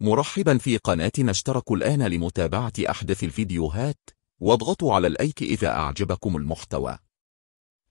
مرحبا في قناتنا اشتركوا الآن لمتابعة أحدث الفيديوهات واضغطوا على ال like إذا أعجبكم المحتوى.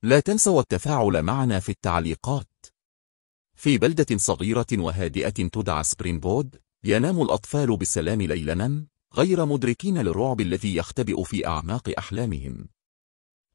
لا تنسوا التفاعل معنا في التعليقات. في بلدة صغيرة وهادئة تدعى سبرينغوود ينام الأطفال بسلام ليلا غير مدركين للرعب الذي يختبئ في أعماق أحلامهم.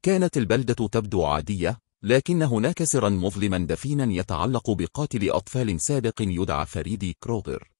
كانت البلدة تبدو عادية لكن هناك سرا مظلما دفينا يتعلق بقاتل أطفال سابق يدعى فريدي كروغر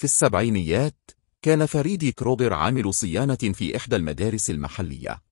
في السبعينيات كان فريدي كروبر عامل صيانة في إحدى المدارس المحلية.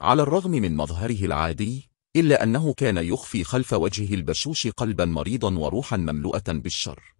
على الرغم من مظهره العادي إلا أنه كان يخفي خلف وجهه البشوش قلبا مريضا وروحا مملوءة بالشر.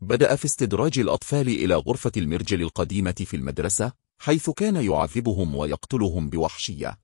بدأ في استدراج الأطفال إلى غرفة المرجل القديمة في المدرسة حيث كان يعذبهم ويقتلهم بوحشية.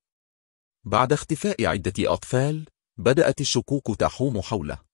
بعد اختفاء عدة أطفال بدأت الشكوك تحوم حوله.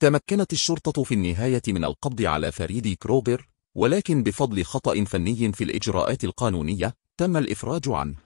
تمكنت الشرطة في النهاية من القبض على فريدي كروبر ولكن بفضل خطأ فني في الإجراءات القانونية تم الإفراج عنه.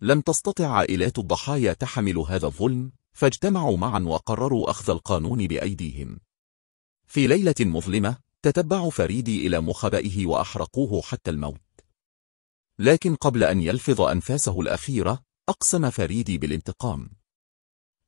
لم تستطع عائلات الضحايا تحمل هذا الظلم فاجتمعوا معا وقرروا أخذ القانون بأيديهم. في ليلة مظلمة تتبعوا فريدي إلى مخبئه وأحرقوه حتى الموت. لكن قبل أن يلفظ أنفاسه الأخيرة أقسم فريدي بالانتقام.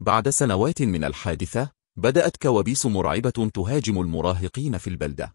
بعد سنوات من الحادثة بدأت كوابيس مرعبة تهاجم المراهقين في البلدة.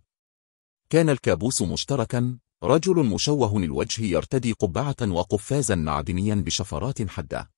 كان الكابوس مشتركا رجل مشوه الوجه يرتدي قبعة وقفازا معدنيا بشفرات حادة.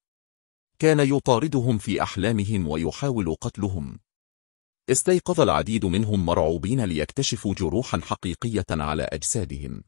كان يطاردهم في أحلامهم ويحاول قتلهم. استيقظ العديد منهم مرعوبين ليكتشفوا جروحا حقيقية على أجسادهم.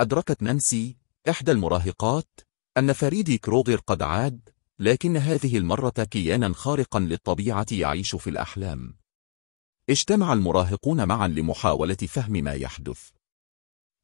أدركت نانسي إحدى المراهقات أن فريدي كروغر قد عاد لكن هذه المرة كيانا خارقا للطبيعة يعيش في الأحلام. اجتمع المراهقون معا لمحاولة فهم ما يحدث.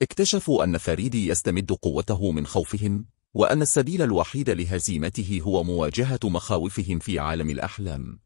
اكتشفوا أن فريدي يستمد قوته من خوفهم وأن السبيل الوحيد لهزيمته هو مواجهة مخاوفهم في عالم الأحلام.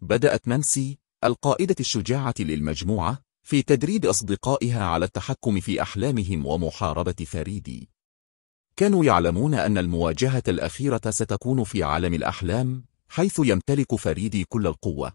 بدأت نانسي القائدة الشجاعة للمجموعة في تدريب أصدقائها على التحكم في أحلامهم ومحاربة فريدي. كانوا يعلمون أن المواجهة الأخيرة ستكون في عالم الأحلام حيث يمتلك فريدي كل القوة.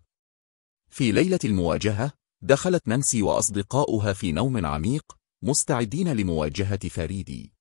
في ليلة المواجهة دخلت نانسي وأصدقاؤها في نوم عميق مستعدين لمواجهة فريدي.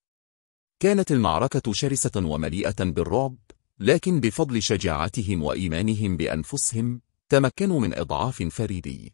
كانت المعركة شرسة ومليئة بالرعب لكن بفضل شجاعتهم وإيمانهم بأنفسهم تمكنوا من إضعاف فريدي.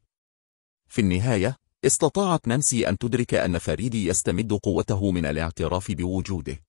في النهاية استطاعت نانسي أن تدرك أن فريدي يستمد قوته من الاعتراف بوجوده.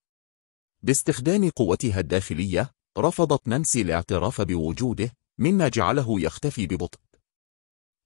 باستخدام قوتها الداخلية رفضت نانسي الاعتراف بوجوده مما جعله يختفي ببطء.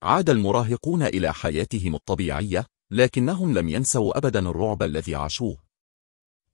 عاد المراهقون إلى حياتهم الطبيعية لكنهم لم ينسوا أبدا الرعب الذي عاشوه.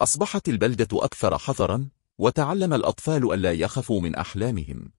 أصبحت البلدة أكثر حذرا وتعلم الأطفال ألا يخفوا من أحلامهم.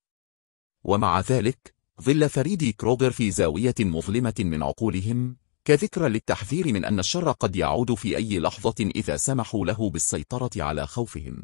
ومع ذلك ظل فريدي كروغر في زاوية مظلمة من عقولهم كذكرى للتحذير من أن الشر قد يعود في أي لحظة إذا سمحوا له بالسيطرة على خوفهم.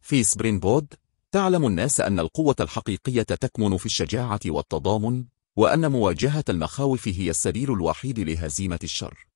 في سبرينغوود تعلم الناس أن القوة الحقيقية تكمن في الشجاعة والتضامن وأن مواجهة المخاوف هي السبيل الوحيد لهزيمة الشر.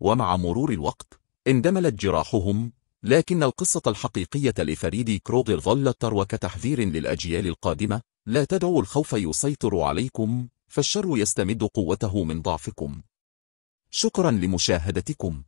ومع مرور الوقت اندملت جراحهم لكن القصة الحقيقية لفريدي كروغر ظلت تروى كتحذير للأجيال القادمة لا تدعوا الخوف يسيطر عليكم. فالشر يستمد قوته من ضعفكم. شكرا لمشاهدتكم.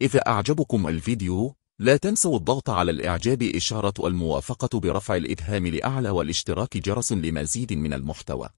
إذا أعجبكم الفيديو لا تنسوا الضغط على الإعجاب إشارة الموافقة برفع الإبهام لأعلى والاشتراك جرس لمزيد من المحتوى.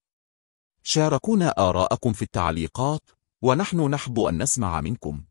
شاركونا آراءكم في التعليقات ونحن نحب أن نسمع منكم.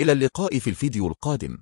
إلى اللقاء في الفيديو القادم.